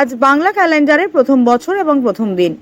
আজ বাংলা ক্যালেন্ডারের প্রথম বছর এবং প্রথম দিন।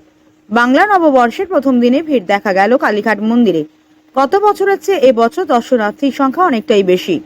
বাংলা নববর্ষের প্রথম দিনে ভিড় দেখা গেল কালীঘাট মন্দিরে। গত বছরের চেয়ে এবছর দর্শনার্থীর সংখ্যা অনেকটাই বেশি।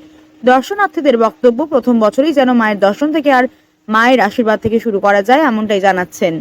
দর্শনার্থীদের বক্তব্য প্রথম বছরই যেন মায়ের দর্শন থেকে আর মায়ের আশীর্বাদ থেকে শুরু করা যায় এমনটাই জানাচ্ছেন।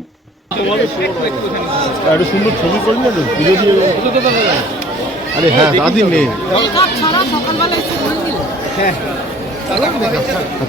আরে হ্যাঁ দাদি মেয়ে।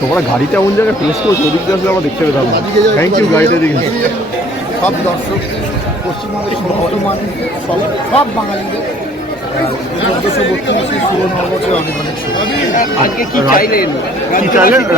তোমরা গাড়িটা এমন জায়গায় প্লেস করেছ? ওদিক দিয়ে আসলে আমরা দেখতে পেতাম না। থ্যাংক ইউ গাড়িটা দেখে। সব দর্শক পশ্চিমবঙ্গের সমস্ত মানুষ সব বাঙালিদের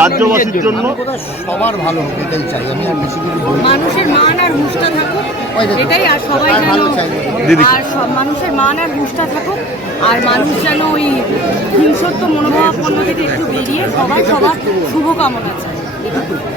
রাজ্যবাসীর জন্য সবার ভালো হোক এটাই চাই। আমি আর বেশি কিছু মানুষের মান আর থাকুক এটাই আর সবাই যেন মানুষের মান আর হুঁশটা থাকুক আর মানুষ যেন ওই থেকে একটু বেরিয়ে সবার সবার শুভকামনা চায়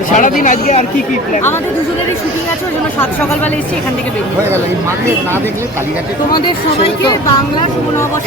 সারাদিন আজকে আর কি কি আমাদের দুজনেরই শুটিং আছে ওই জন্য সাত সকালবেলা এসেছি এখান থেকে বেরিয়ে। হয়ে গেল এই মাকে না দেখলে কালীঘাটে তোমাদের সবাইকে বাংলা শুভ নববর্ষ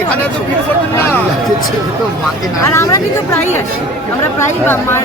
আর আমরা কিন্তু প্রায়ই আসি আমরা প্রায়ই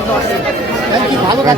দর্শন। ভালো কাজ